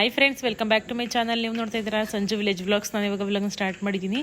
Hi friends welcome back to my channel ನೀವು ನೋಡ್ತಾ ಇದ್ದೀರಾ ಸಂಜು ವಿಲೇಜ್ ವ್ಲಾಗ್ಸ್ ನಾನು ಇವಾಗ ವ್ಲಾಗ್ನ ಸ್ಟಾರ್ಟ್ ಮಾಡಿದ್ದೀನಿ.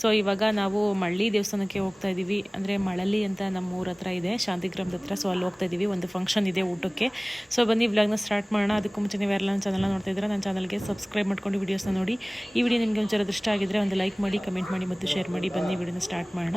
ಸೊ ಇವಾಗ ನಾವು ಮಳ್ಳಿ ದೇವಸ್ಥಾನಕ್ಕೆ ಹೋಗ್ತಾ ಇದ್ದೀವಿ ಅಂದರೆ ಮಳಲಿ ಅಂತ ನಮ್ಮ ಊರ ಹತ್ರ ಇದೆ ಶಾಂತಿಗ್ರಾಮದ ಹತ್ರ. ಸೊ ಅಲ್ಲಿ ಹೋಗ್ತಾ ಇದ್ದೀವಿ ಒಂದು ಫಂಕ್ಷನ್ ಇದೆ ಊಟಕ್ಕೆ. ಸೊ ಬನ್ನಿ ವ್ಲಾಗ್ನ ಸ್ಟಾರ್ಟ್ ಮಾಡೋಣ. ಅದಕ್ಕೂ ಮುಂಚೆ ನೀವು ಯಾರೆಲ್ಲ ನನ್ನ ಚಾನಲ್ನ ನೋಡ್ತಾ ಇದ್ದೀರಾ, ನನ್ನ ಚಾನಲ್ಗೆ ಸಬ್ಸ್ಕ್ರೈಬ್ ಮಾಡ್ಕೊಂಡು ವೀಡಿಯೋಸ್ನ ನೋಡಿ. ಈ ವಿಡಿಯೋ ನಿಮಗೆ ಒಂಚೂರು ದೃಷ್ಟ ಆಗಿದ್ರೆ ಒಂದು ಲೈಕ್ ಮಾಡಿ ಕಮೆಂಟ್ ಮಾಡಿ ಮತ್ತು ಶೇರ್ ಮಾಡಿ. ಬನ್ನಿ ವಿಡಿಯೋನ ಸ್ಟಾರ್ಟ್ ಮಾಡೋಣ.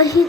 ಹೊಂಟೋರೆ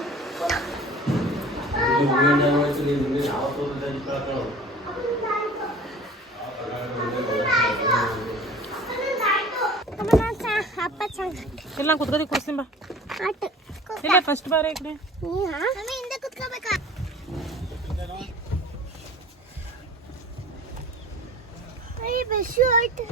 ಅಪ್ಪ ಚಂದ ಇಲ್ಲ ಕುತ್ಕೋದಿ ಕುಡಿಸ್ತೀನಿ ಬಾ ಆಟ ಇಲ್ಲ ಫಸ್ಟ್ ಬಾರ ಈ ಕಡೆ ಹಿಂದೆ ಕುತ್ಕೋಬೇಕಾ ಅಯ್ಯ ಬಸ್ಸು ಆಯ್ತು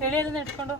ಹೇಳಿ ಅದನ್ನ ಇಟ್ಕೊಂಡು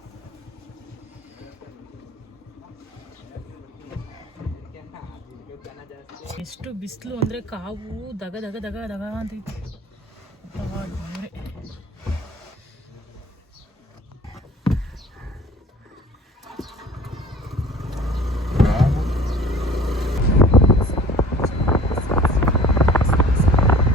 ಎಷ್ಟು ಬಿಸಿಲು ಅಂದ್ರೆ ಕಾವು ದಗ ದಗ ದಗ ದಗ ಅಂತೈತಿ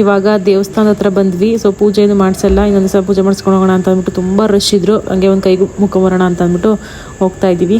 ಇವಾಗ ದೇವಸ್ಥಾನದ ಹತ್ರ ಬಂದ್ವಿ. ಸೊ ಪೂಜೆ ಏನು ಮಾಡಿಸಲ್ಲ. ಇನ್ನೊಂದು ಸಲ ಪೂಜೆ ಮಾಡಿಸ್ಕೊಂಡು ಹೋಗೋಣ ಅಂತ ಅಂದ್ಬಿಟ್ಟು ತುಂಬ ರಶ್ ಇದ್ರು. ಹಂಗೆ ಒಂದು ಕೈಗೂ ಮುಖ ಅಂತ ಅಂದ್ಬಿಟ್ಟು ಹೋಗ್ತಾ ಇದ್ದೀವಿ.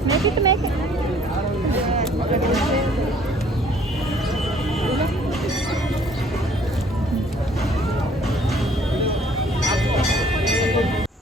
Make it, make it.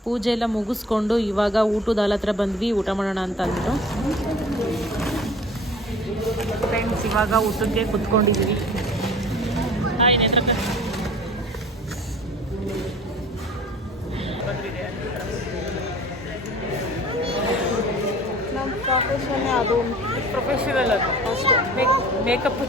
ಪೂಜೆ ಎಲ್ಲ ಮುಗಿಸ್ಕೊಂಡು ಇವಾಗ ಊಟದ ಹಾಲ್ ಹತ್ರ ಬಂದ್ವಿ ಊಟ ಮಾಡೋಣ ಅಂತ ಅಂದ್ಬಿಟ್ಟು. ಫ್ರೆಂಡ್ಸ್ ಇವಾಗ ಊಟಕ್ಕೆ ಕುತ್ಕೊಂಡಿದ್ದೀವಿ ಹಾಯ್ ಪ್ರೊಫೆಷನ್ ಅದು. ಪ್ರೊಫೆಷನಲ್ ಅದು ಮೇಕಪ್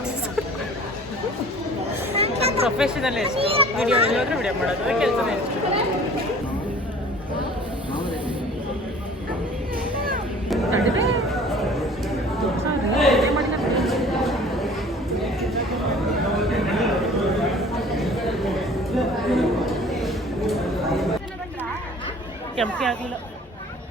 ನನ್ನ ಪ್ರೊಫೆಷನಲ್ಲೇ ಎಷ್ಟು ವಿಡಿಯೋ ಎಲ್ಲೋದ್ರೆ ವಿಡಿಯೋ ಮಾಡೋದು. ಕೆಲಸನೇ ಎಷ್ಟು. ಕೆಂಪಿ ಆಗಿಲ್ಲ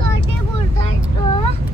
ಕಾಟೆ ಬಿಡ್ತಾಯ್ತು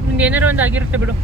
ನಿಂಗೆ ಏನಾರು ಒಂದು ಆಗಿರುತ್ತೆ ಬಿಡು.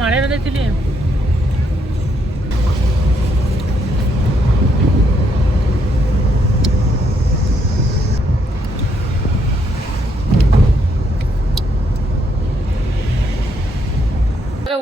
ಮಳೆ ಇರೋದೈತಿ ಇಲ್ಲಿ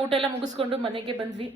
ಊಟ ಎಲ್ಲ ಮುಗಿಸ್ಕೊಂಡು ಮನೆಗೆ ಬಂದ್ವಿ.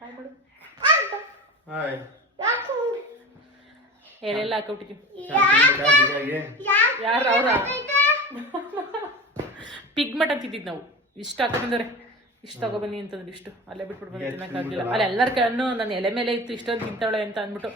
Hi hi. ಎಳೆಲ್ಲ ಹಾಕೊಬಿಟ್ಟಿದ್ವಿ. ಯಾರು ಅವ್ರ? ಪಿಗ್ಮೆಂಟ್ ಅಂತಿದ್ದಿದ್ದು ನಾವು. ಇಷ್ಟು ಹಾಕೋ ಬಂದವ್ರೆ ಇಷ್ಟು ತಗೊಬನ್ನಿ ಅಂತಂದ್ರೆ ಇಷ್ಟು. ಅಲ್ಲೇ ಬಿಟ್ಬಿಟ್ಟು ಬಂದು ತಿನ್ನಕ್ಕಾಗಿಲ್ಲ ಅಲ್ಲಿ. ಎಲ್ಲರ ಕಣ್ಣು ನನ್ನ ಎಲೆ ಮೇಲೆ ಇತ್ತು ಇಷ್ಟೊಂದು ತಿಂತಾಳೆ ಅಂತ ಅಂದ್ಬಿಟ್ಟು.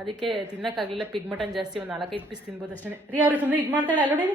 ಅದಕ್ಕೆ ತಿನ್ನಕ್ಕಾಗಲಿಲ್ಲ ಪಿಗ್ ಮಟನ್ ಜಾಸ್ತಿ ಒಂದು ನಾಲ್ಕೈದು ಪೀಸ್ ತಿನ್ಬೋದು ಅಷ್ಟೇ ರೀ ಅವ್ರಿಗೆ ಸುಮ್ಮನೆ ಇದು ಮಾಡ್ತಾಳೆ ಅಲ್ಲೋಡಿ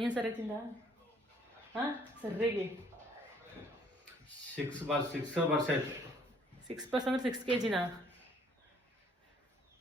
ನೀನು ಸರಿ ತಿಂದ? ಹಾಂ? ಸರಿಗೆ. ಸಿಕ್ಸ್ ಬಾರ್ ಸಿಕ್ಸ್ ಬಾರ್ಸ್ ಆಯ್ತು. ಸಿಕ್ಸ್ ಪ್ಲಸ್ ಅಂದ್ರೆ ಸಿಕ್ಸ್ ಕೆ ಜಿನಾ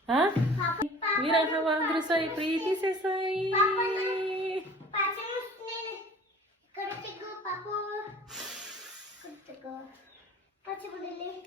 ಹಾಂ ವೀರಹವಾಂದ್ರು ಸೈ ಪ್ರೀತಿ ಸೈ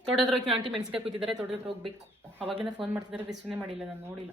ತೋಟದ ಹೋಗಿ ಆಂಟಿ ಮೆಣಸಿಕಾಯಿ ಕೂತಿದ್ದಾರೆ ತೋಟದ ಹತ್ರ ಹೋಗ್ಬೇಕು. ಅವಾಗಿಂದ ಫೋನ್ ಮಾಡ್ತಿದ್ದಾರೆ ರಿಸೀವ್ನೇ ಮಾಡಿಲ್ಲ ನಾನು ನೋಡಿಲ್ಲ.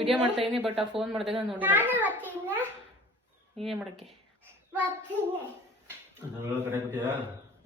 ವಿಡಿಯೋ ಮಾಡ್ತಾ ಇದೀನಿ ಬಟ್ ಆ ಫೋನ್ ಮಾಡಿದಾಗ ನಾನು ನೋಡಿಲ್ಲ. ನಾನು ಮಾಡಕ್ಕೆ.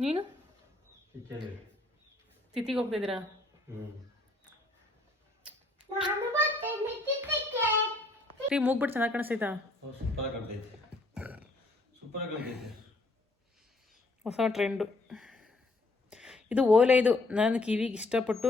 ನೀನು? ತಿಥಿಗೆ ಹೋಗ್ತಿದ್ದೀರಾ? ರೀ ಮೂಗ್ಬಿಟ್ಟು ಚೆನ್ನಾಗಿ ಕಾಣಿಸ್ತೈತಾ? ಹೊಸ ಟ್ರೆಂಡು. ಇದು ಓಲೆ ಇದು. ನಾನು ಕಿವಿಗೆ ಇಷ್ಟಪಟ್ಟು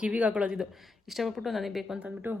ಕಿವಿಗೆ ಹಾಕೊಳ್ಳೋದಿದು ಇಷ್ಟಪಟ್ಟು ನನಗೆ ಬೇಕು ಅಂತ ಅಂದ್ಬಿಟ್ಟು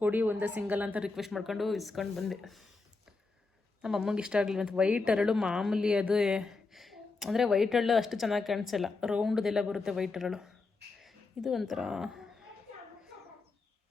ಕೊಡಿ ಒಂದೇ ಸಿಂಗಲ್ ಅಂತ ರಿಕ್ವೆಸ್ಟ್ ಮಾಡ್ಕೊಂಡು ಇಸ್ಕೊಂಡು ಬಂದೆ. ನಮ್ಮ ಅಮ್ಮಂಗೆ ಇಷ್ಟ ಆಗಲಿಲ್ಲ. ಅಂತ ವೈಟ್ ಅರಳು ಮಾಮೂಲಿ ಅದು ಅಂದರೆ ವೈಟ್ ಹಳ್ಳು ಅಷ್ಟು ಚೆನ್ನಾಗಿ ಕಾಣಿಸಲ್ಲ. ರೌಂಡ್ದೆಲ್ಲ ಬರುತ್ತೆ ವೈಟ್ ಅರಳು ಇದು ಒಂಥರ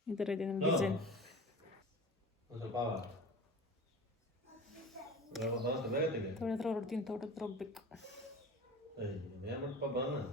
ಈ ಥರ ಇದೆ ನಮ್ಮ ಡಿಸೈನ್ ತೋಟ ಹತ್ರ ಹೊರಡ್ತೀನಿ ತೋಟ ಹತ್ರ ಹೋಗ್ಬೇಕು ಏಯ್ ಏನು ಮಾಡಪ್ಪ ಬರೋಣ ಏಯ್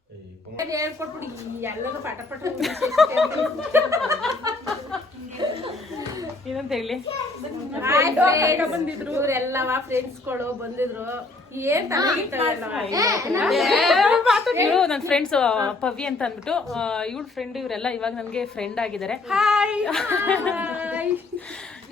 ಪಂಗ ಹೇಳ್ಕೊಟ್ಬಿಡಿ ಎಲ್ಲರೂ ಪಟ ಪಟ ಏನಂತ ಹೇಳಿ ಬಂದಿದ್ರು. ಎಲ್ಲವ ಫ್ರೆಂಡ್ಸ್ಗಳು ಬಂದಿದ್ರು ಏನ್ ಇವರು ನನ್ನ ಫ್ರೆಂಡ್ಸ್ ಪವಿ ಅಂತ ಅಂದ್ಬಿಟ್ಟು ಇವಳ ಫ್ರೆಂಡ್ ಇವರೆಲ್ಲ ಇವಾಗ ನನಗೆ ಫ್ರೆಂಡ್ ಆಗಿದ್ದಾರೆ.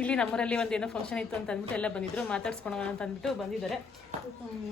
ಇಲ್ಲಿ ನಮ್ಮೂರಲ್ಲಿ ಒಂದು ಏನೋ ಫಂಕ್ಷನ್ ಇತ್ತು ಅಂತ ಅಂದ್ಬಿಟ್ಟು ಎಲ್ಲ ಬಂದಿದ್ರು. ಮಾತಾಡ್ಸ್ಕೊಳೋಣ ಅಂತ ಅಂದ್ಬಿಟ್ಟು ಬಂದಿದ್ದಾರೆ.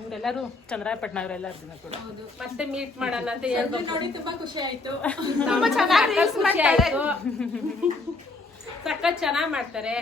ಇವರೆಲ್ಲರೂ ಚಂದ್ರಾಯಪಟ್ಟಣ ಅವರೆಲ್ಲ ದಿನ ಕೂಡ. ಮತ್ತೆ ಮೀಟ್ ಮಾಡೋಣ ಅಂತ ಹೇಳಿ ನೋಡಿ ತುಂಬಾ ಖುಷಿ ಆಯ್ತು. ತುಂಬಾ ಚೆನ್ನಾಗಿ ಮಾಡ್ತಾರೆ.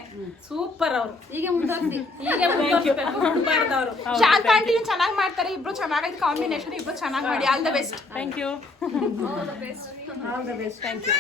ಸೂಪರ್ ಅವರು. ಹೀಗೆ ಮುಂದೋಗ್ತಿ ಹೀಗೆ ಮುಂದುವರ್ಸ್ಬೇಕು. ಬಿಡ್ಬಾರ್ದವ್ರು ಶಾಂತ ಆಂಟಿ ಚೆನ್ನಾಗಿ ಮಾಡ್ತಾರೆ. ಇಬ್ರು ಚೆನ್ನಾಗಿದೆ ಕಾಂಬಿನೇಷನ್ ಇಬ್ರು ಚೆನ್ನಾಗಿ ಮಾಡಿ. All the best thank you best thank you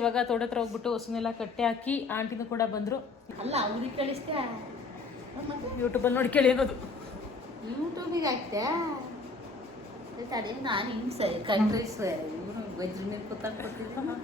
ಇವಾಗ ತೋಟ ಹತ್ರ ಹೋಗ್ಬಿಟ್ಟು ಹೊಸನೆಲ್ಲ ಕಟ್ಟೆ ಹಾಕಿ ಆಂಟಿನೂ ಕೂಡ ಬಂದರು. ಅಲ್ಲ ಅವ್ರಿಗೆ ಕಳಿಸ್ತೆ ಯೂಟ್ಯೂಬಲ್ಲಿ ನೋಡಿ ಕೇಳಿ ಅನ್ನೋದು. ಯೂಟ್ಯೂಬಿಗೆ ಹಾಕ್ತೆ ತಡೆ ನಾನು ಹಿಂಗೆ ಕಂಟ್ರೀಸ್ ಇವರು ವಜ್ರ ಮೇಲೆ ಕೂತಾಕ್ಬಿಡ್ತಿದ್ದೆ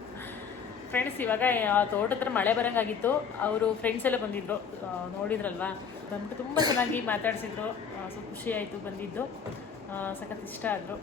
ಫ್ರೆಂಡ್ಸ್ ಇವಾಗ, ಆ ತೋಟ ಹತ್ರ ಮಳೆ ಬರಂಗಾಗಿತ್ತು. ಅವರು ಫ್ರೆಂಡ್ಸ್ ಎಲ್ಲ ಬಂದಿದ್ರು. ನೋಡಿದ್ರಲ್ವಾ? ಬಂದ್ಬಿಟ್ಟು ತುಂಬ ಚೆನ್ನಾಗಿ ಮಾತಾಡ್ಸಿದ್ರು. ಸೊ ಖುಷಿ ಆಯಿತು ಬಂದಿದ್ದು. ಸಖತ್ ಇಷ್ಟ ಆದರು.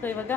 ಸೊ ಇವಾಗ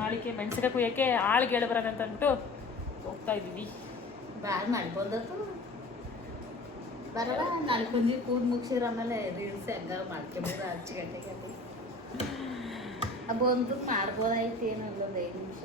ನಾಳಿಕೆ ಮೆಣಸಿನ ಕುಯ್ಯೋಕ್ಕೆ ಆಳ್ಗೆ ಹೇಳಿ ಬರೋಣ ಅಂತ ಅಂದ್ಬಿಟ್ಟು ಹೋಗ್ತಾ ಇದ್ದೀವಿ. ಭಾಳ ಮಾಡ್ಬೋದತ್ತು ಬರಲ್ಲ ಕುಂದಿ ಆಮೇಲೆ ರೀಲ್ಸ್ ಮಾಡ್ಕೊಂಬೋದು ಗಂಟೆಗೆ. ಅದು ಆ ಬಂದು ಮಾಡ್ಬೋದಾಯ್ತು, ಏನೋ ಒಂದು ಐದು ನಿಮಿಷ.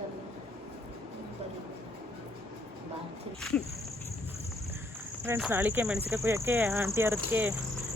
ಫ್ರೆಂಡ್ಸ್ ನಾಳಿಕೆ ಮೆಣಸಿನ ಕುಯ್ಯೋಕ್ಕೆ ಆಂಟಿ ಅವ್ರದಕ್ಕೆ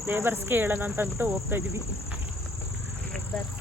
ಲೇಬರ್ಸ್ಗೆ ಹೇಳೋಣ ಅಂತ ಅಂದ್ಬಿಟ್ಟು ಹೋಗ್ತಾ ಇದ್ದೀವಿ. ಬಸ್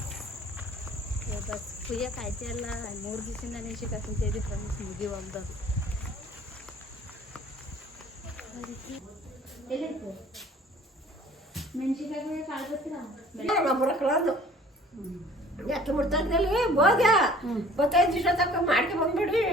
ಬಸ್ ಕುಯ್ಯಕ್ಕೆ ಆಯ್ತಲ್ಲ ಮೂರು ದಿವಸದಿಂದ ನಿಮಿಷಕ್ಕೆ ಕುಂತಿದ್ವಿ ಫ್ರೆಂಡ್ಸ್ ಮುಗಿ ಹೋಗ್ದದು ಎಲ್ಲೈತೆ ಮೆಣಸಿನ್ಕಾಯಿ ಕುಯ್ಯಕ್ಕೆ ಆಳ್ ಗೊತ್ತಿಲ್ಲ ಬರಕಲಾರ್ದು ಎತ್ತು ಮುಡ್ತಂದಲ್ಲಿ ಬೋಗ ಬತ್ತೈದು ದಿವಸ ತಕ್ಕ ಮಾಡ್ಕೊಂಡ್ ಬಂದ್ಬಿಡ್ರಿ.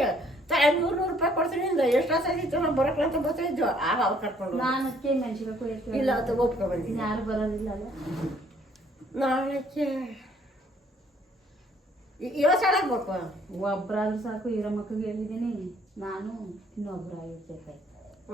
ತಾಯಿ ನೂರು ನೂರು ರೂಪಾಯಿ ಕೊಡ್ತೀನಿ ಇಂದ ಎಷ್ಟು ಆಸೈತಿತ್ತು ನಾವು ಬರಕ್ಲಂತ ಬತ್ತೈದು ಆಗ ಅವ್ರು ಕರ್ಕೊಂಡು ನಾನು ಇಲ್ಲ ಅಂತ ಒಪ್ಕೊ ಬಂದಿದ್ದೀನಿ ಯಾರು ಬರೋದಿಲ್ಲ ಅಲ್ಲ ನಾಳೆಕ್ಕೆ ಇವತ್ತು ಬೇಕು ಒಬ್ಬರಾದ್ರೂ ಸಾಕು ಇರೋ ಮಕ್ಕಳಿಗೆ ಹೇಳಿದ್ದೀನಿ. ನಾನು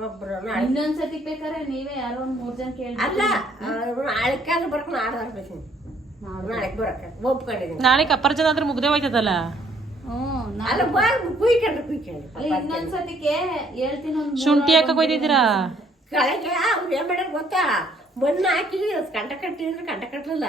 ಒಬ್ರು ನಾಳೆ. ಇನ್ನೊಂದ್ಸತಿ ಬೇಕಾದ್ರೆ ನೀವೇ ಯಾರೋ ಒಂದ್ ಮೂರ್ ಜನ ಕೇಳಿ ಅಲ್ಲ ನಾಳೆಕಾದ್ರೆ ಬರ್ಕೊಂಡು ಆಡ್ದಾಡ್ಬೇಕು. ನಾಳೆಗೆ ಬರಕ್ಕೆ. ಒಪ್ಕೊಂಡಿದ್ದೀನಿ ನಾಳೆಗೆ ಆದ್ರೆ ಮುಗ್ದೇ ಹೋಯ್ತದಲ್ಲ? ಅಲ್ಲ ಬಾ ಕುಯ್ಕೊಂಡ್ರೆ ಕುಯ್ಕೊಂಡ್ರಿ. ಅಲ್ಲ ಇನ್ನೊಂದ್ಸತಿಗೆ ಹೇಳ್ತೀನಿ ಒಂದ್ ಮೂರ್ ಶುಂಠಿ ಹಾಕಕ್ ಹೋಯ್ತಿದ್ದೀರಾ ಕಳೆಗೆ ಅವ್ರು ಏನ್ ಮಾಡ್ಯಾರ ಗೊತ್ತಾ? ಮಣ್ಣು ಹಾಕಿ ಕಂಟ ಕಟ್ಟಿದ್ರೆ ಕಂಟ ಕಟ್ಟಲಿಲ್ಲ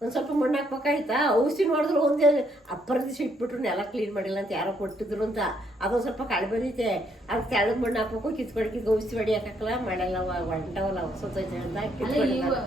ಒಂದ್ ಸ್ವಲ್ಪ ಮಣ್ಣು ಹಾಕ್ಬೇಕಾಯ್ತಾ ಔಷಧಿ ನೋಡಿದ್ರು ಒಂದೇ ಅಪ್ಪರ ದಿವಸ ಇಟ್ಬಿಟ್ರು ನೆಲ ಕ್ಲೀನ್ ಮಾಡಿಲ್ಲ ಅಂತ ಯಾರೋ ಕೊಟ್ಟಿದ್ರು ಅಂತ. ಅದೊಂದು ಸ್ವಲ್ಪ ಕಳೆ ಬಂದೈತೆ ಅದಕ್ಕೆ ಕೆಳಗ್ ಮಣ್ಣು ಹಾಕ್ಬೇಕು ಕಿತ್ಕೊಂಡು ಕಿತ್ಕೊ ಔಷಧಿ ಹೊಡಿ ಹಾಕಲ್ಲ ಮಳೆಲ್ಲ ಹೊಂಟವಲ್ಲ ಸೊತ್ತೈತೆ ಅಂತ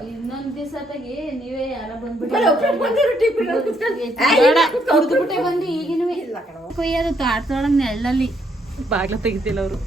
ಇನ್ನೊಂದು ದಿವಸದಾಗಿ ನೀವೇ ಯಾರ ಬಂದ್ಬಿಟ್ಟು ಬಂದು ಈಗಿನೂ ಇಲ್ಲ ಕಣವ್ವ. ಕೊಯ್ಯೋದು ತಾಡ್ತೊಳಗ್ ನೆಳ್ಳಲ್ಲಿ ಬಾಗ್ಲ ತೆಗಿತಿಲ್ಲ ಅವರು.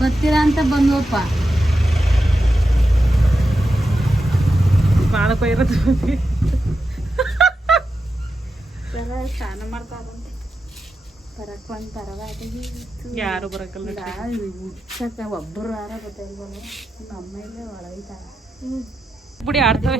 ಬರ್ತೀರಾ ಅಂತ ಬಂದ್ವಪ್ಪ. ಮಾಡಕ್ಕೋ ಇರೋದು ಸ್ನಾನ ಮಾಡ್ತಾರಂತೆ ಬರಕ್ ಒಂದ್ ಪರವಾಗಿ ಯಾರು ಬರಕಲ್ಲ ಒಬ್ಬರು ಯಾರ ಗೊತ್ತಿಲ್ವಲ್ಲ ನಮ್ಮ ಇಲ್ಲೇ ಒಳಗಿದ್ದಾರೆ ಬಿಡಿ ಆಡ್ತವೆ.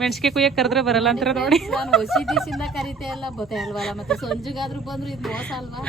ಮೆಣಸಿಗೆ ಕುಯ್ಯಕ್ ಕರೆದ್ರೆ ಬರಲ್ಲ ಅಂತ ನೋಡಿ. ನಾನು ಹೊಸಿ ದಿವಸದಿಂದ ಕರಿತೆ ಎಲ್ಲ ಗೊತ್ತೇ ಅಲ್ವಲ್ಲ ಮತ್ತೆ ಸಂಜೆಗಾದ್ರೂ ಬಂದ್ರು ಇದು ಮೋಸ ಅಲ್ವಾ?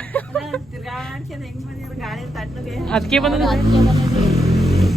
ಅದಕ್ಕೆ ಬಂದ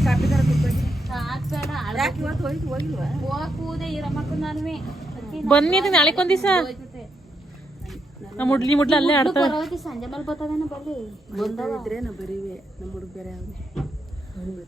ಹಾಕ್ಬೇಡ ಯಾಕೆ ಇವತ್ತು ಹೋಯ್ತು ಹೋಗಿಲ್ವಾ ಹೋಗೂದೆ ಇರೋ ಮಕ್ಕಳು ನಾನುವೆ ಬನ್ನಿ ನಾಳೆ ಒಂದ್ ದಿವಸ ನಮ್ಮ ಮುಡ್ಲಿ ಮುಡ್ಲಿ ಅಲ್ಲೇ ಆಡ್ತಾವೆ. ಸಂಜೆ ಮೇಲೆ ಬರ್ತದೇನೋ ಬರ್ಲಿ ಬಂದಿದ್ರೆ ಇದ್ರೆ ನಾವು ಬರೀವೆ ನಮ್ಮ ಹುಡುಗ ಬೇರೆ ಅವ್ರು.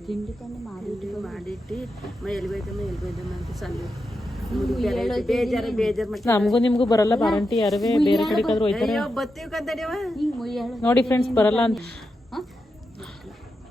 ತಿಂಡಿ ತಂದು ಮಾಡಿಟ್ಟು ಮಾಡಿಟ್ಟು ಮ ಎಲ್ಲಿ ಬೈದಮ್ಮ ಎಲ್ಲಿ ಬೈದಮ್ಮ ಅಂತ ಸಣ್ಣ ಬೇಜಾರ ಬೇಜಾರ್ ಮಾಡ್ತಾರೆ ನಮಗೂ ನಿಮ್ಗೂ ಬರಲ್ಲ ವಾರಂಟಿ ಯಾರವೇ ಬೇರೆ ಕಡೆಗಾದ್ರೂ ಹೋಯ್ತಾರೆ. ಅಯ್ಯೋ ಬತ್ತೀವಿ ಕಂದಡಿಯವ ನೋಡಿ ಫ್ರೆಂಡ್ಸ್ ಬರಲ್ಲ ಅಂತ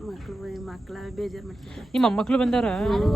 ಮಕ್ಳು ಮಕ್ಳ ಬೇಜಾರ್ ಮಾಡ್ತಾರೆ ನಿಮ್ಮ ಮೊಮ್ಮಕ್ಳು ಬಂದವ್ರ?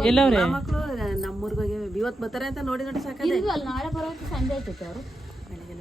ಎಲ್ಲವ್ರೆ? ಮಕ್ಕಳು ನಮ್ಮೂರ್ಗೆ ಇವತ್ ಇವತ್ತು ಬರ್ತಾರೆ ಅಂತ ನೋಡಿ ನೋಡಿ ಸಾಕದೆ. ನಾಳೆ ಬರೋಕೆ ಸಂಜೆ ಆಯ್ತೈತೆ ಅವರು?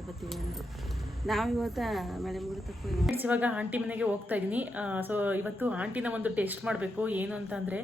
ಬರ್ತೀವಿ ನಾವು ಇವತ್ತು ಮಳೆ ಮುಗಿದ ಇವಾಗ ಆಂಟಿ ಮನೆಗೆ ಹೋಗ್ತಾ ಇದ್ದೀನಿ ಸೊ ಇವತ್ತು ಆಂಟಿನ ಒಂದು ಟೆಸ್ಟ್ ಮಾಡಬೇಕು. ಏನು ಅಂತಂದರೆ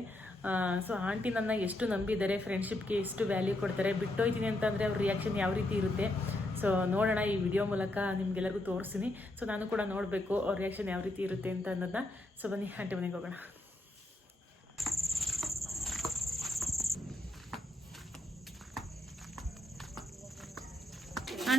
ಸೊ ಆಂಟಿ ನನ್ನ ಎಷ್ಟು ನಂಬಿದ್ದಾರೆ ಫ್ರೆಂಡ್ಶಿಪ್ಗೆ ಎಷ್ಟು ವ್ಯಾಲ್ಯೂ ಕೊಡ್ತಾರೆ, ಬಿಟ್ಟೋಯ್ತೀನಿ ಅಂತಂದರೆ ಅವ್ರ ರಿಯಾಕ್ಷನ್ ಯಾವ ರೀತಿ ಇರುತ್ತೆ? ಸೊ ನೋಡೋಣ ಈ ವಿಡಿಯೋ ಮೂಲಕ ನಿಮ್ಗೆಲ್ಲರಿಗೂ ತೋರಿಸ್ತೀನಿ. ಸೊ ನಾನು ಕೂಡ ನೋಡಬೇಕು ಅವ್ರ ರಿಯಾಕ್ಷನ್ ಯಾವ ರೀತಿ ಇರುತ್ತೆ ಅಂತ ಅನ್ನೋದನ್ನ. ಸೊ ಬನ್ನಿ, ಆಂಟಿ ಮನೆಗೆ ಹೋಗೋಣ.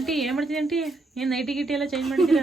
ಆಂಟಿ ಏನು ಮಾಡ್ತೀನಿ ಆಂಟಿ? ಏನು ನೈಟಿ ಗಿಟಿ ಎಲ್ಲ ಚೇಂಜ್ ಮಾಡ್ತೀರಾ?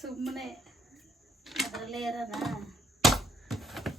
ಸುಮ್ಮನೆ ಅದರಲ್ಲೇ ಇರೋಣ.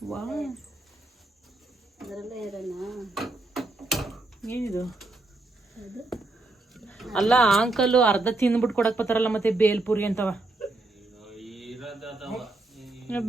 ವಾ ಅದರಲ್ಲೇ ಇರೋಣ. ಏನಿದು? ಅಲ್ಲ ಅಂಕಲ್ ಅರ್ಧ ತಿಂದ್ಬಿಟ್ಟು ಕೊಡಕ್ ಬರ್ತಾರಲ್ಲ ಮತ್ತೆ ಬೇಲ್ಪುರಿ ಅಂತವ.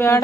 ಬೇಡ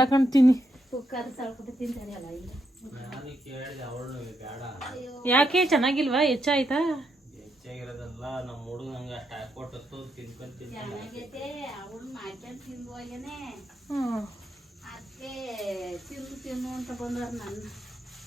ಅಲ್ಲ ಇಲ್ಲ ಯಾಕೆ ಚೆನ್ನಾಗಿಲ್ವಾ? ಹೆಚ್ಚಾಯ್ತಾ? ಹೆಚ್ಚಾಗಿರೋದಲ್ಲ ನಮ್ಮ ಹುಡುಗ ಅಷ್ಟು ಹಾಕೊಟ್ಟು ತಿನ್ಕೊಂಡ್ ತಿನ್ಕೊಂಡ್ ಚೆನ್ನಾಗೈತೆ ಅವಳು ಅದಕ್ಕೆ ತಿನ್ನು ಅಂತ ನನ್ನ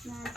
ನಾನು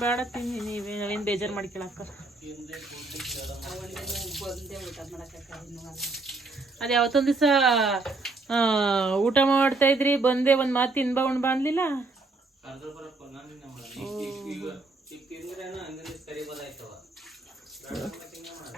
ಬೇಡ ತಿನ್ನಿ ನೀವೇ. ನಾವೇನು ಬೇಜಾರು ಮಾಡ್ಕೊಳಕ್ಕ ಬಂದೆ ಊಟ ಮಾಡಕ್ಕೆ ಅದು ಯಾವತ್ತೊಂದು ದಿವಸ ಊಟ ಮಾಡ್ತಾ ಇದ್ರಿ ಬಂದೆ ಒಂದು ಮಾತು ತಿನ್ಬಾ ಉಣ್ಬಾ ಅನ್ಲಿಲ್ಲ? ಎಂಜಿನ್ ಬರಪ್ಪ ನಾನು ನಮ್ಮ ಈಗ ಈಗ ತಿಂದ್ರೇನ ಹಂಗಂದ್ರೆ ಕರಿಬೋದಾಯ್ತವ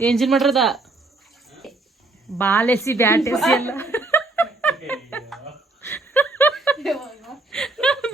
ಎಂಜಿನ್ ಮಾಡ್ರದ ಬಾಲೆಸಿ ಬ್ಯಾಟೆಸಿ ಎಲ್ಲ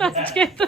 ನಾಚಿಕೆ ಆಯ್ತು.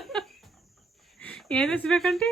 ಏನ್ ಎಸ್ಬೇಕಂಟಿ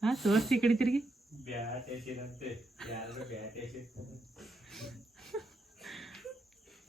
ಹಾ ತೋರಿಸಿ ಕಡೆ ತಿರುಗಿ ಬ್ಯಾಟ್ ಎಸಿದಂತೆ ಯಾರು ಬ್ಯಾಟ್ ಎಸಿ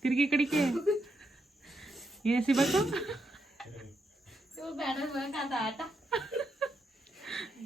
ತಿರುಗಿ ಕಡಿಕೆ ಏನ್ ಎಸಿಬೇಕು ಇವು ಬೇಡ ಬೇಕಾದ ಆಟ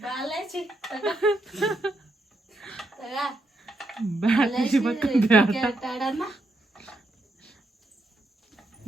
ಬಾಲಾಚಿ ಬ್ಯಾಟ್ ಎಸಿಬೇಕು ಬ್ಯಾಟ್ ಆಡಮ್ಮ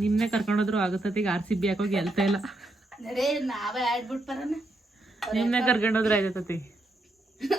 ನಿಮ್ನೆ ಕರ್ಕೊಂಡೋದ್ರು ಆಗುತ್ತದೆ ಈಗ ಆರ್ ಸಿ ಬಿ ಹಾಕೋ ಗೆಲ್ತಾ ಇಲ್ಲ. ನಾವೇ ಆಡ್ಬಿಟ್ಟು ಬರೋಣ. ನಿಮ್ನೆ ಕರ್ಕೊಂಡೋದ್ರೆ ಆಗತ್ತತಿ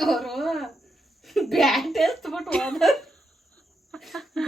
ಅವರು ಬ್ಯಾಟ್ ಎತ್ಬಿಟ್ಟು ಹೋದರು.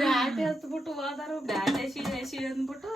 ಬ್ಯಾಟ್ ಎತ್ಬಿಟ್ಟು ಹೋದರು ಬ್ಯಾಟ್ ಎಸಿ ಎಸಿ ಅಂದ್ಬಿಟ್ಟು.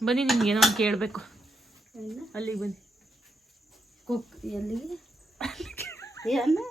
ಬನ್ನಿ ನಿಮ್ಗೆ ಏನೋ ಒಂದು ಕೇಳಬೇಕು. ಅಲ್ಲಿಗೆ ಬನ್ನಿ. ಕುಕ್ ಎಲ್ಲಿಗೆ? ಏನು?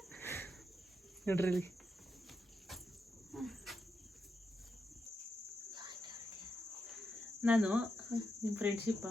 ನೋಡ್ರಿ ನಾನು ನಿಮ್ಮ ಫ್ರೆಂಡ್ಶಿಪ್ಪ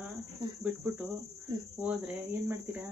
ಬಿಟ್ಬಿಟ್ಟು ಹೋದ್ರೆ ಏನು ಮಾಡ್ತೀರಾ?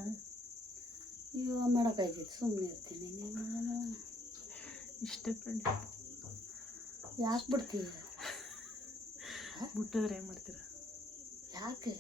ಇವ ಮಾಡೋಕ್ಕಾಗಿತ್ತು ಸುಮ್ಮನೆ ಇರ್ತೀನಿ. ಇಷ್ಟೇ ಫ್ರೆಂಡ್ಶಿಪ್ ಯಾಕೆ ಬಿಡ್ತೀವಿ ಬಿಟ್ಟಿದ್ರೆ ಏನು ಮಾಡ್ತೀರಾ? ಯಾಕೆ?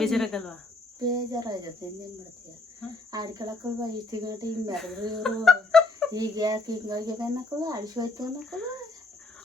ಬೇಜಾರಾಗಲ್ವಾ? ಬೇಜಾರಾಗತ್ತೆ. ಇನ್ನೇನು ಮಾಡ್ತೀಯ? ಆಡ್ಕೊಳಕ್ಕಲ್ವ ಇಷ್ಟು ಗಂಟೆ ಹಿಂಗೆ ಮೆರೆದ್ರು ಇವರು. ಈಗ ಯಾಕೆ ಹಿಂಗಾಗ್ಯದ ಅನ್ನಕ್ಕಲ್ವ ಅಳಿಸೋಯ್ತು ಅನ್ನಕ್ಕಲ್ವ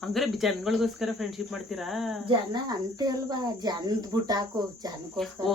ಅಂದ್ರೆ ಜನಗಳಿಗೋಸ್ಕರ ಫ್ರೆಂಡ್ಶಿಪ್ ಮಾಡ್ತೀರಾ? ಜನ ಅಂತೆ ಅಲ್ವಾ ಜನದ ಬಿಟ್ಟಾಕು ಜನಕ್ಕೋಸ್ಕರ ಓ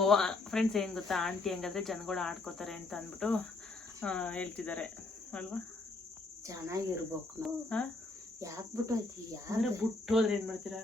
ಫ್ರೆಂಡ್ಸ್ ಏನ್ ಗೊತ್ತಾ? ಆಂಟಿ ಹೆಂಗಂದ್ರೆ ಜನಗಳು ಆಡ್ಕೋತಾರೆ ಅಂತ ಅಂದ್ಬಿಟ್ಟು ಹೇಳ್ತಿದ್ದಾರೆ. ಅಲ್ವಾ? ಚೆನ್ನಾಗಿರ್ಬೇಕು ನಾವು. ಯಾಕೆ ಬಿಟ್ಟೋಯ್ತಿ ಯಾಕೆ? ಬಿಟ್ಟು ಹೋದ್ರೆ ಏನು ಮಾಡ್ತೀರಾ?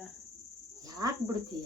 ಯಾಕೆ ಬಿಡ್ತೀಯ?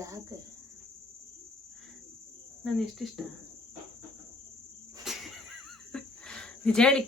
ಯಾಕೆ? ನಾನು ಎಷ್ಟಿಷ್ಟ ನಿಜ ಹೇಳಿ.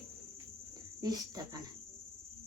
ಇಷ್ಟ ಕಣ.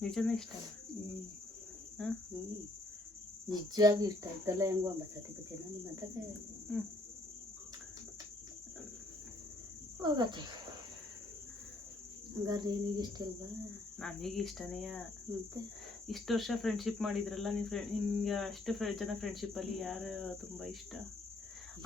ನಿಜನೇ ಇಷ್ಟ ಹಾಂ? ಹ್ಞೂ ನಿಜವಾಗಿ ಇಷ್ಟ. ಆಯ್ತಲ್ಲ ಹೆಂಗೋ ಅಮ್ಮ ಸತಿ ನಾನು ನಿಮ್ಮ ಮದ್ದಾಗ ಹ್ಞೂ ಹೋಗತ್ತೆ. ಹಂಗಾರೆ ನಿನಗೆ ಇಷ್ಟ ಇಲ್ವಾ? ನನಗೆ ಇಷ್ಟನೇ. ಮತ್ತೆ? ಇಷ್ಟು ವರ್ಷ ಫ್ರೆಂಡ್ಶಿಪ್ ಮಾಡಿದ್ರಲ್ಲ ನೀವು ಫ್ರೆಂಡ್ ನಿಮಗೆ ಅಷ್ಟು ಫ್ರೆ ಜನ ಫ್ರೆಂಡ್ಶಿಪ್ಪಲ್ಲಿ ಯಾರು ತುಂಬ ಇಷ್ಟ?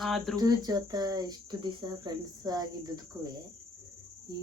ಆದರೂ ಜೊತೆ ಇಷ್ಟು ದಿವಸ ಫ್ರೆಂಡ್ಸ್ ಆಗಿದ್ದಕ್ಕೂ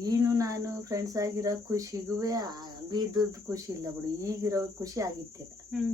ಏನು ನಾನು ಫ್ರೆಂಡ್ಸ್ ಆಗಿರೋ ಖುಷಿಗೂ ಆಗಿದ್ದದ್ದು ಖುಷಿ ಇಲ್ಲ ಬಿಡು ಈಗಿರೋ ಖುಷಿ ಆಗಿತ್ತಿಲ್ಲ ಹ್ಞೂ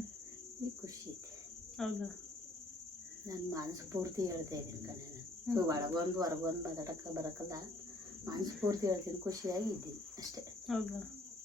ಖುಷಿ ಇದೆ. ಹೌದಾ. ನಾನು ಮನಸ್ಸು ಪೂರ್ತಿ ಹೇಳ್ತಾ ಇದ್ದೀನಿ ಕಣೆ ನಾನು. ಒಳಗೊಂದು ಹೊರಗೊಂದು ಮಾತಾಡಕ್ಕೆ ಬರೋಕ್ಕಲ್ಲ ಮನಸ್ಸು ಪೂರ್ತಿ ಹೇಳ್ತೀನಿ ಅಷ್ಟೇ.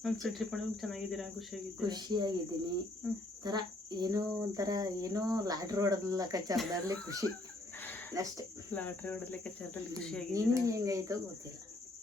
ನನ್ನ ಫ್ರೆಂಡ್ಶಿಪ್ ಮಾಡೋದು ಚೆನ್ನಾಗಿದ್ದೀರಾ? ಖುಷಿಯಾಗಿದ್ದೀರಾ? ಖುಷಿಯಾಗಿದ್ದೀನಿ. ಒಂಥರ ಥರ ಏನೋ ಒಂಥರ ಏನೋ ಲಾಟ್ರಿ ಹೊಡೆದಲ್ಲ ಕಚಾರದಲ್ಲಿ ಖುಷಿ. ಅಷ್ಟೇ. ಲಾಟ್ರಿ ಹೊಡೆದಲ್ಲಿ ಕಚಾರದಲ್ಲಿ ಖುಷಿಯಾಗಿ ಖುಷಿಯಾಗಿದ್ದೀರಾ? ಹೆಂಗೈತೋ ಗೊತ್ತಿಲ್ಲ.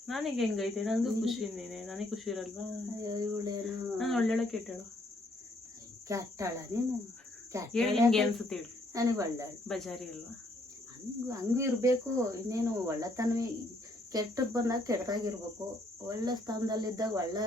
ನನಗೆ ಹೆಂಗೈತೆ? ನನಗೂ ಖುಷಿ ಇನ್ನೇನೆ ನನಗೆ ಖುಷಿ ಇರಲ್ವಾ? ಅಯ್ಯೋ ಇವಳೇನು? ನಾನು ಒಳ್ಳೆ ಕೆಟ್ಟಳು. ಕೆಟ್ಟಾಳ ನೀನು? ಹೇಳಿ ನಿಮ್ಗೆ ಅನ್ಸುತ್ತೆ ಹೇಳಿ. ನನಗೆ ಒಳ್ಳೆ ಬಜಾರಿ ಅಲ್ವಾ? ಹಂಗೂ ಹಂಗೂ ಇರಬೇಕು. ಇನ್ನೇನು ಒಳ್ಳೆತನವೇ ಕೆಟ್ಟ ಬಂದಾಗ ಕೆಟ್ಟದಾಗಿರ್ಬೇಕು. ಒಳ್ಳೆ ಸ್ಥಾನದಲ್ಲಿದ್ದಾಗ ಒಳ್ಳೆ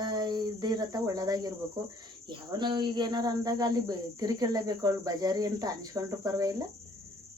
ಇದಿರತ್ತ ಒಳ್ಳೆದಾಗಿರ್ಬೇಕು. ಯಾವನೋ ಈಗ ಏನಾರ ಅಂದಾಗ ಅಲ್ಲಿ ಬೆ ತಿರುಗಿಕೊಳ್ಳೇಬೇಕು ಅವಳು ಬಜಾರಿ ಅಂತ ಅನ್ಸ್ಕೊಂಡ್ರು ಪರವಾಗಿಲ್ಲ.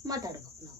ಮಾತಾಡ್ಬೇಕು ನಾವು.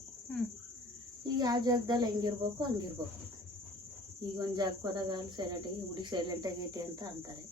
ಈಗ ಯಾವ ಜಾಗದಲ್ಲಿ ಹೆಂಗಿರ್ಬೇಕು ಹಂಗಿರ್ಬೇಕು. ಈಗ ಒಂದು ಜಾಗಕ್ಕೆ ಹೋದಾಗ ಅಲ್ಲಿ ಸೈಲೆಂಟಾಗಿ ಹುಡುಗಿ ಸೈಲೆಂಟಾಗೈತೆ ಅಂತ ಅಂತಾರೆ.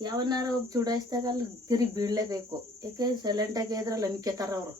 ಯಾವನಾರ ಒಬ್ಬ ಚುಡಾಯಿಸಿದಾಗ ಅಲ್ಲಿ ತಿರುಗಿ ಬೀಳಲೇಬೇಕು. ಯಾಕೆ ಸೈಲೆಂಟಾಗಿ ಇದ್ರೆ ಲಂಬಿಕೆತಾರ ಅವರು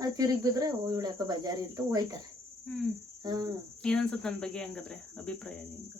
ಅದು ತಿರುಗಿ ಬಿದ್ದರೆ ಓ ಇವಳು ಯಾಕೋ ಬಜಾರಿ ಅಂತ ಹೋಯ್ತಾರೆ. ಹ್ಮ್. ಹಾಂ. ಏನನ್ಸುತ್ತೆ ನನ್ನ ಬಗ್ಗೆ ಹಂಗಾದ್ರೆ ಅಭಿಪ್ರಾಯ ನಿಮ್ಗೆ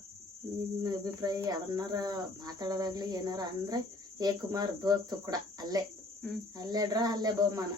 ನಿನ್ನ ಅಭಿಪ್ರಾಯ ಯಾರನ್ನಾರ ಮಾತಾಡೋದಾಗ್ಲಿ ಏನಾರ ಅಂದರೆ ಏ ಕುಮಾರ್ ದೋಸ್ತು ಕೂಡ ಅಲ್ಲೇ. ಹ್ಮ್. ಅಲ್ಲೇ ಡ್ರಾ ಅಲ್ಲೇ ಬಹುಮಾನ.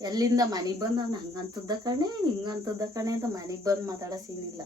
ಎಲ್ಲಿಂದ ಮನೆಗೆ ಬಂದು ಅವ್ನು ಹಂಗಂತದ್ದ ಕಣೆ ಹಿಂಗಂತದ್ದ ಕಣೆ ಅಂತ ಮನೆಗೆ ಬಂದು ಮಾತಾಡೋ ಸೀನ್ ಇಲ್ಲ.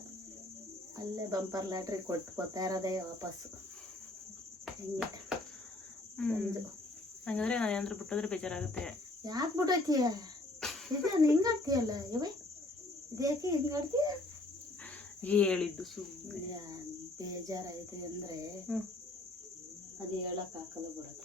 ಅಲ್ಲೇ ಬಂಪರ್ ಲ್ಯಾಟ್ರಿ ಕೊಟ್ಟು ಕೊತ್ತಾ ಇರೋದೇ ವಾಪಸ್ಸು. ಹಿಂಗೆ. ಸಂಜು ಹಂಗಂದ್ರೆ ನಾನು ಏನಾದ್ರು ಬಿಟ್ಟಿದ್ರೆ ಬೇಜಾರಾಗುತ್ತೆ. ಯಾಕೆ ಬಿಟ್ಟೈತೀಯ ಇದು ಹಿಂಗಾಡ್ತೀಯಲ್ಲ ಇವೇ ಇದ್ಯಾಕೆ ಹಿಂಗಾಡ್ತೀಯ ಹೇಳಿದ್ದು ಸುಮ್ಮನೆ ಬೇಜಾರೈತೆ ಅಂದರೆ. ಅದು ಹೇಳೋಕ್ಕಾಗಲ್ಲ ಬಿಡತ್ತೆ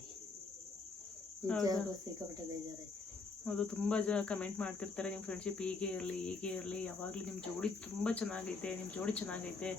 ನಿಜವಾಗ್ಲೂ ಸಿಕ್ಕಾಪಟ್ಟೆ ಬೇಜಾರೈತೆ ಹೌದು ತುಂಬ ಜನ ಕಮೆಂಟ್ ಮಾಡ್ತಿರ್ತಾರೆ. ನಿಮ್ಮ ಫ್ರೆಂಡ್ಶಿಪ್ ಹೀಗೆ ಇರಲಿ ಹೀಗೆ ಇರಲಿ ಯಾವಾಗಲೂ ನಿಮ್ಮ ಜೋಡಿ ತುಂಬ ಚೆನ್ನಾಗೈತೆ ನಿಮ್ಮ ಜೋಡಿ ಚೆನ್ನಾಗೈತೆ.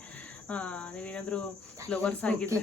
ಆ, ನೀವೇನಾದರೂ ಲವರ್ಸ್ ಆಗಿದ್ರೆ.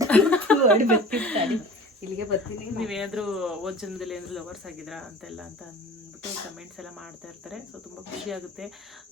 ಇಲ್ಲಿಗೆ ಬರ್ತೀನಿ. ನೀವೇನಾದರೂ ಓದ್ ಜನದಲ್ಲಿ ಏನಾದರೂ ಲವರ್ಸ್ ಆಗಿದ್ರಾ ಅಂತೆಲ್ಲ ಅಂತ ಕಮೆಂಟ್ಸ್ ಎಲ್ಲ ಮಾಡ್ತಾ ಇರ್ತಾರೆ. ಸೊ ತುಂಬ ಖುಷಿ ಆಗುತ್ತೆ.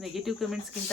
ನೆಗೆಟಿವ್ ಕಮೆಂಟ್ಸ್ಗಿಂತ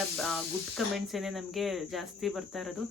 ಗುಡ್ ಕಮೆಂಟ್ಸ್ ಏನೇ ನಮಗೆ ಜಾಸ್ತಿ ಬರ್ತಾ ಇರೋದು.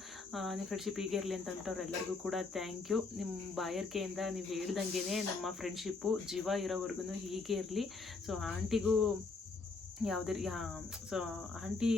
ನಿಮ್ಮ ಫ್ರೆಂಡ್ಶಿಪ್ ಹೀಗೆ ಇರಲಿ ಅಂತ ಕೂಡ ಥ್ಯಾಂಕ್ ಯು ನಿಮ್ಮ ಬಾಯರ್ಕೆಯಿಂದ ನೀವು ಹೇಳ್ದಂಗೆ ನಮ್ಮ ಫ್ರೆಂಡ್ಶಿಪ್ಪು ಜೀವ ಇರೋವರೆಗೂ ಹೀಗೆ ಇರಲಿ. ಸೊ ಆಂಟಿಗೂ ಯಾವುದೇ, ಯಾ ಸೊ ಆಂಟಿ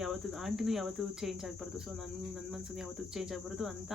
ಯಾವತ್ತು ಆಂಟಿನೂ ಯಾವತ್ತೂ ಚೇಂಜ್ ಆಗಬಾರ್ದು. ಸೊ ನನ್ನ ನನ್ನ ಮನಸ್ಸನ್ನು ಯಾವತ್ತೂ ಚೇಂಜ್ ಆಗಬಾರ್ದು ಅಂಥ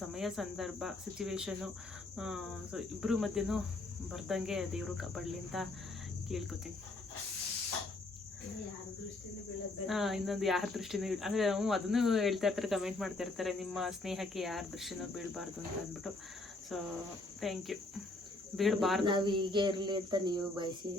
ಸಮಯ, ಸಂದರ್ಭ ಸಿಚುವೇಶನು ಸೊ ಇಬ್ಬರು ಮಧ್ಯನೂ ಬರ್ದಂಗೆ ದೇವರು ಕಾಪಾಡಲಿ ಅಂತ ಕೇಳ್ಕೊತೀನಿ. ಹಾಂ ಇನ್ನೊಂದು ಯಾರ ದೃಷ್ಟಿನೂ ಅಂದರೆ ಹ್ಞೂ ಅದನ್ನು ಹೇಳ್ತಾ ಇರ್ತಾರೆ ಕಮೆಂಟ್ ಮಾಡ್ತಾ ಇರ್ತಾರೆ ನಿಮ್ಮ ಸ್ನೇಹಕ್ಕೆ ಯಾರ ದೃಷ್ಟಿನೂ ಬೀಳಬಾರ್ದು ಅಂತ ಅಂದ್ಬಿಟ್ಟು. ಸೊ ಥ್ಯಾಂಕ್ ಯು ಬೀಳಬಾರ್ದು. ನಾವು ಹೀಗೆ ಇರಲಿ ಅಂತ ನೀವು ಬಯಸಿ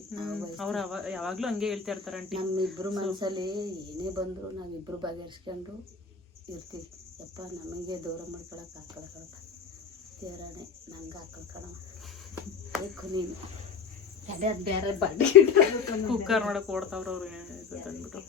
ಅವ್ರು ಅವ ಯಾವಾಗಲೂ ಹಂಗೆ ಹೇಳ್ತಾ ಇರ್ತಾರೆ ಆಂಟಿ. ನಮ್ಮಿಬ್ರು ಮನಸ್ಸಲ್ಲಿ ಏನೇ ಬಂದರೂ ಇಬ್ರು ಬಗೆಹರಿಸ್ಕೊಂಡು ಇರ್ತೀವಿ. ಯಪ್ಪ ನಮಗೆ ದೂರ ಮಾಡ್ಕೊಳಕ್ಕೆ ಹಾಕೊಳಕಪ್ಪ ದೇವರಾಣೆ ನಂಗೆ ಹಾಕೊಳ್ಕಣ ಬೇಕು ನೀನು. ಬೇರೆ ಕುಕ್ಕರ್ ಮಾಡಕ್ಕೆ ಓಡ್ತಾವ್ರ ಅವ್ರು ಅಂದ್ಬಿಟ್ಟು.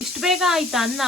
ಇಷ್ಟು ಬೇಗ ಆಯ್ತಾ ಅನ್ನ?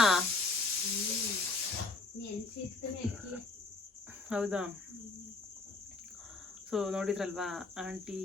ಹೌದಾ? ಸೊ ನೋಡಿದ್ರಲ್ವಾ ಆಂಟಿ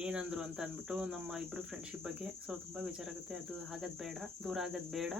ಏನಂದ್ರು ಅಂತ ಅಂದ್ಬಿಟ್ಟು ನಮ್ಮ ಇಬ್ಬರು ಫ್ರೆಂಡ್ಶಿಪ್ ಬಗ್ಗೆ. ಸೊ ತುಂಬ ಬೇಜಾರಾಗುತ್ತೆ ಅದು ಆಗೋದು ಬೇಡ ದೂರ ಆಗೋದು ಬೇಡ.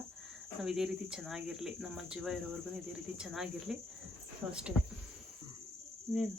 ನಾವು ಇದೇ ರೀತಿ ಚೆನ್ನಾಗಿರಲಿ. ನಮ್ಮ ಜೀವ ಇರೋವರೆಗೂ ಇದೇ ರೀತಿ ಚೆನ್ನಾಗಿರಲಿ. ಸೊ ಅಷ್ಟೇ. ಇನ್ನೇನು?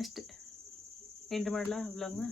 ಅಷ್ಟೇ. ಎಂಟು ಮಾಡ್ಲಾ ವ್ಲಾಗ್ನ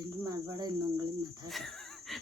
ಎಂಡ್ ಮಾಡಬೇಡ ಇನ್ನೊಂಗಳಿಗೆ ಮಾತಾಡ.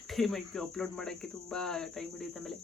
ಟೈಮ್ ಆಯ್ತು ಅಪ್ಲೋಡ್ ಮಾಡಕ್ಕೆ ತುಂಬಾ ಟೈಮ್ ಹಿಡಿಯುತ್ತೆ ಆಮೇಲೆ.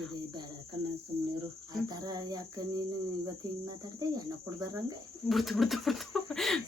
ಇದು ಬೇಡ ಕಣ್ಣ ಸುಮ್ಮನೆರು ಆ ಥರ ಯಾಕೆ ನೀನು ಇವತ್ತು ಹಿಂಗೆ ಮಾತಾಡ್ದೆ? ಹೆಣ್ಣು ಕುಡ್ದಾರಂಗೆ ಬಿಡ್ತು ಬಿಡ್ತು ಬಿಡ್ತು.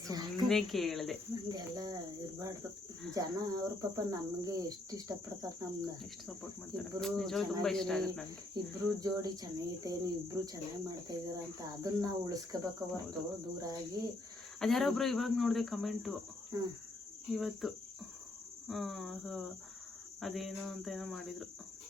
ಸುಮ್ಮನೆ ಕೇಳಿದೆ. ಹಂಗೆಲ್ಲ ಇರಬಾರ್ದು. ಜನ ಅವ್ರ ಪಾಪ ನಮಗೆ ಎಷ್ಟು ಇಷ್ಟಪಡ್ತಾರೆ ನಮ್ಗೆ ಎಷ್ಟು ಸಪೋರ್ಟ್ ಮಾಡ್ತಾರೆ. ಇಬ್ರು ನಿಜವಾಗ್ಲೂ ತುಂಬ ಇಷ್ಟ ಇಬ್ಬರು ಜೋಡಿ ಚೆನ್ನಾಗೈತೆ ನೀವು ಇಬ್ರು ಚೆನ್ನಾಗಿ ಮಾಡ್ತಾ ಇದಾರ ಅಂತ ಅದನ್ನ ನಾವು ಉಳಿಸ್ಕೋಬೇಕು ಹೊರತು ದೂರ ಆಗಿ ಅದ್ಯಾರೋ ಒಬ್ರು ಇವಾಗ ನೋಡಿದೆ ಕಮೆಂಟು. ಇವತ್ತು. ಅದೇನೋ ಅಂತ ಏನೋ ಮಾಡಿದ್ರು.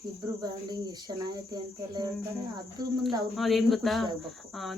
ಇಬ್ರು ಬಾಂಡಿಂಗ್ ಎಷ್ಟು ಚೆನ್ನಾಗೈತೆ ಅಂತೆಲ್ಲ ಹೇಳ್ತಾರೆ. ಅದ್ರ ಮುಂದೆ ಅವ್ರು ಅದೇನು ಗೊತ್ತಾ?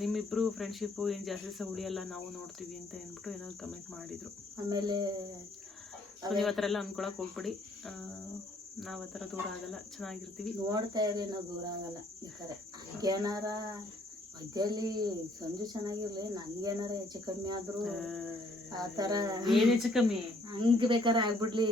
ನಿಮ್ಮಿಬ್ರು ಫ್ರೆಂಡ್ಶಿಪ್ಪು ಏನು ಜಾಸ್ತಿ ದಿವಸ ಉಳಿಯಲ್ಲ ನಾವು ನೋಡ್ತೀವಿ ಅಂತ ಅಂದ್ಬಿಟ್ಟು ಏನೋ ಕಮೆಂಟ್ ಮಾಡಿದ್ರು. ಆಮೇಲೆ ನೀವು ಆ ಥರ ಎಲ್ಲ ಅನ್ಕೊಳಕ್ಕೆ ಹೋಗ್ಬಿಡಿ. ನಾವು ಆ ಥರ ದೂರ ಆಗಲ್ಲ ಚೆನ್ನಾಗಿರ್ತೀವಿ. ನೋಡ್ತಾ ಇರಿ ನಾವು ದೂರ ಆಗಲ್ಲ ಏನಾರ ಹಂಗೇನಾರ ಮಧ್ಯದಲ್ಲಿ ಸಂಜು ಚೆನ್ನಾಗಿರ್ಲಿ ನನ್ಗೇನಾರ ಹೆಚ್ಚು ಕಮ್ಮಿ ಆದ್ರೂ ಆ ಥರ ಏನ್ ಹೆಚ್ಚು ಕಮ್ಮಿ? ಹಂಗೆ ಬೇಕಾರೆ ಆಗ್ಬಿಡ್ಲಿ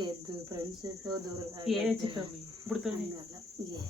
ಫ್ರೆಂಡ್ಶಿಪ್ ದೂರ ಏನು ಹೆಚ್ಚು ಕಮ್ಮಿ? ಬಿಡ್ತಾನೆ ಹಂಗಲ್ಲ.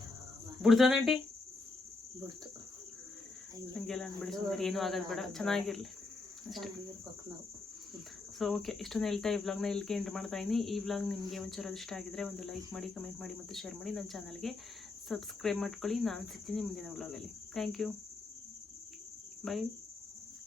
ಬಿಡ್ತಾನೆ ಆಂಟಿ? ಬಿಡ್ತು. ಹಂಗೆಲ್ಲ ಅನ್ಬಿಡಿ ಸುಮ್ಮನೆ ಏನೂ ಆಗೋದು ಬೇಡ ಚೆನ್ನಾಗಿರಲಿ. ಚೆನ್ನಾಗಿರ್ಬೇಕು ನಾವು. ಸೊ ಓಕೆ ಇಷ್ಟೊಂದು ಹೇಳ್ತಾ ಈ ವ್ಲಾಗ್ನ ಇಲ್ಲಿಗೆ ಎಂಡ್ ಮಾಡ್ತಾ ಇದ್ದೀನಿ ಈ ವ್ಲಾಗ್ ನಿಮಗೆ ಒಂಚೂರು ಇಷ್ಟ ಆಗಿದ್ರೆ ಒಂದು ಲೈಕ್ ಮಾಡಿ ಕಮೆಂಟ್ ಮಾಡಿ ಮತ್ತು ಶೇರ್ ಮಾಡಿ. ನನ್ನ ಚಾನಲ್ಗೆ ಸಬ್ಸ್ಕ್ರೈಬ್ ಮಾಡ್ಕೊಳ್ಳಿ. ನಾನು ಸಿಗ್ತೀನಿ ಮುಂದಿನ ವ್ಲಾಗಲ್ಲಿ ಥ್ಯಾಂಕ್ ಯು ಬಾಯ್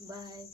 ಬಾಯ್